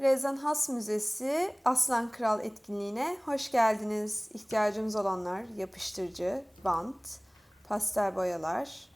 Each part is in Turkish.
Rezan Has Müzesi Aslan Kral etkinliğine hoş geldiniz. İhtiyacımız olanlar yapıştırıcı, bant, pastel boyalar,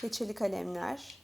keçeli kalemler,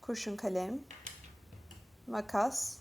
kurşun kalem, makas,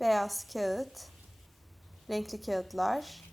beyaz kağıt, renkli kağıtlar,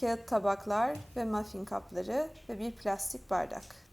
kağıt tabaklar ve muffin kapları ve bir plastik bardak.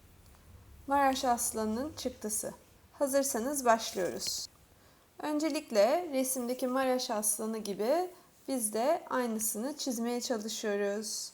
Maraş Aslanı'nın çıktısı. Hazırsanız başlıyoruz. Öncelikle resimdeki Maraş Aslanı gibi biz de aynısını çizmeye çalışıyoruz.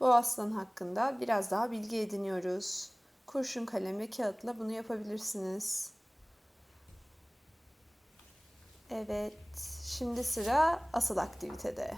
Bu aslan hakkında biraz daha bilgi ediniyoruz. Kurşun kalem ve kağıtla bunu yapabilirsiniz. Evet, şimdi sıra asıl aktivitede.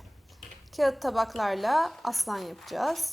Kağıt tabaklarla aslan yapacağız.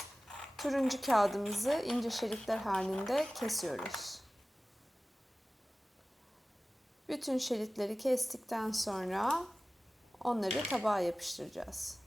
Turuncu kağıdımızı ince şeritler halinde kesiyoruz. Bütün şeritleri kestikten sonra onları tabağa yapıştıracağız.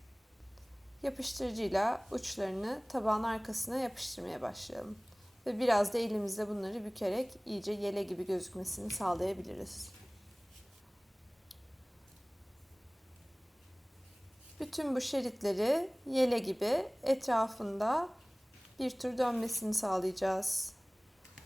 Yapıştırıcıyla uçlarını tabağın arkasına yapıştırmaya başlayalım. Ve biraz da elimizle bunları bükerek iyice yele gibi gözükmesini sağlayabiliriz. Bütün bu şeritleri yele gibi etrafında bir tur dönmesini sağlayacağız.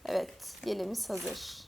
Evet, yelemiz hazır.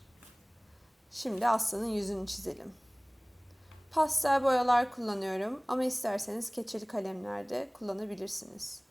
Şimdi aslanın yüzünü çizelim. Pastel boyalar kullanıyorum ama isterseniz keçeli kalemler de kullanabilirsiniz.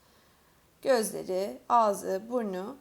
Gözleri, ağzı, burnu,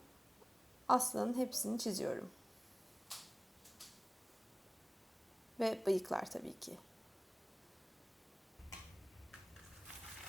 aslanın hepsini çiziyorum. Ve bıyıklar tabii ki.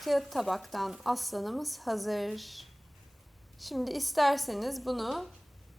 Kağıt tabaktan aslanımız hazır. Şimdi isterseniz bunu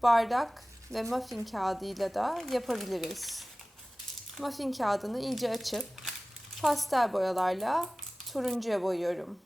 bardak ve muffin kağıdıyla da yapabiliriz. Muffin kağıdını iyice açıp pastel boyalarla turuncuya boyuyorum.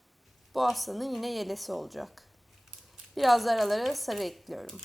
Bu aslanın yine yelesi olacak. Biraz aralara sarı ekliyorum.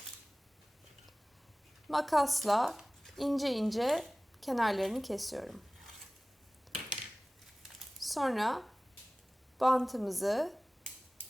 Makasla ince ince kenarlarını kesiyorum. Sonra bantımızı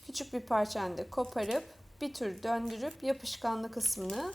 küçük bir parçanda koparıp bir tür döndürüp yapışkanlı kısmını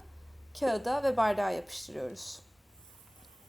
kağıda ve bardağa yapıştırıyoruz.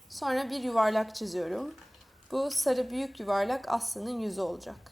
Sonra bir yuvarlak çiziyorum. Bu sarı büyük yuvarlak aslanın yüzü olacak.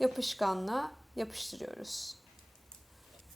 Yapışkanla yapıştırıyoruz.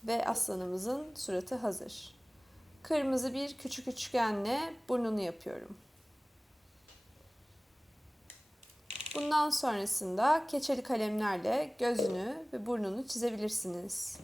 Ve aslanımızın suratı hazır. Kırmızı bir küçük üçgenle burnunu yapıyorum. Bundan sonrasında keçeli kalemlerle gözünü ve burnunu çizebilirsiniz.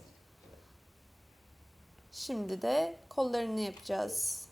Şimdi de kollarını yapacağız.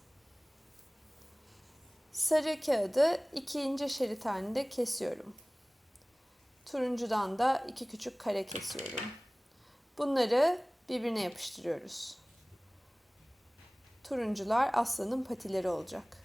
Sarı kağıdı iki ince şerit halinde kesiyorum. Turuncudan da iki küçük kare kesiyorum. Bunları birbirine yapıştırıyoruz. Turuncular aslanın patileri olacak.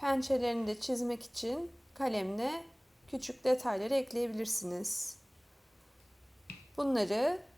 Pençelerini de çizmek için kalemle küçük detayları ekleyebilirsiniz. Bunları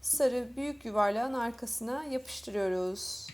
sarı büyük yuvarlağın arkasına yapıştırıyoruz.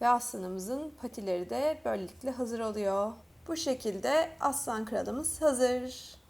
Ve aslanımızın patileri de böylelikle hazır oluyor. Bu şekilde aslan kralımız hazır.